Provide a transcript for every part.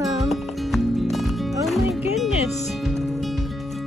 awesome. Oh my goodness.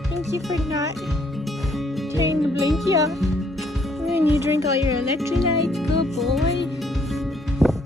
Thank you for not tearing the blankie off. And you drink all your electrolytes. Good boy.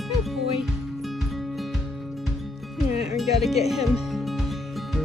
Good boy. Yeah, we gotta get him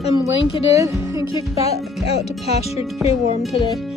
unblanketed and kicked back out to pasture. It's pretty warm today.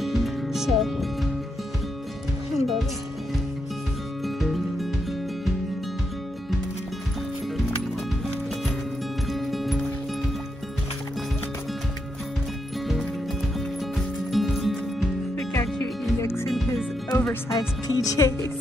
Oversized PJs.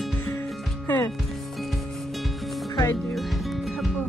Probably do a couple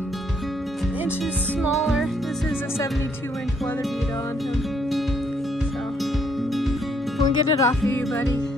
inches smaller. This is a 72 inch WeatherBeeta on him. So we'll get it off of you, buddy.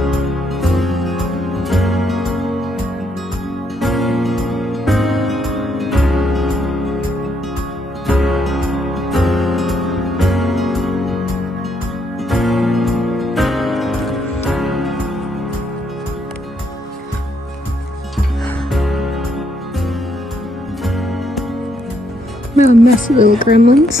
Little messy little gremlins.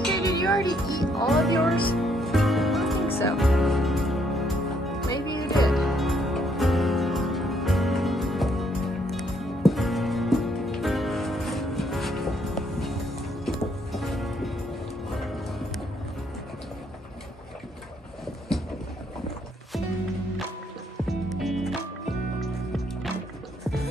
Okay, did you already eat all of yours? I don't think so.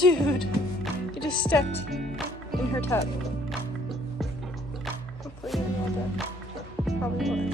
Dude, you just stepped in her tub. Hopefully not dead. Probably.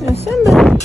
Now somebody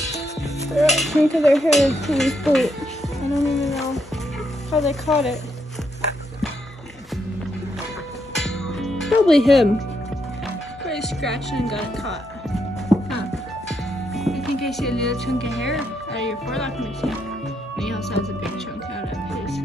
their hair. I don't even know how they caught it. Probably him. Scratched and got it caught. Huh. I think I see a little chunk of hair out of your forelock missing. And he also has a big chunk out of his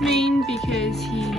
mane because he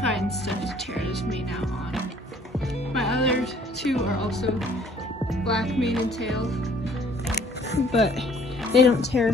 finds stuff to tear his mane out on. My other two are also black mane and tail, but they don't tear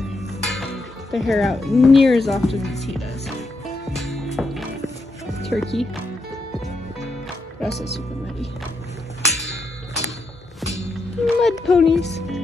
their hair out near as often as he does. Turkey. That's also super muddy. Mud ponies.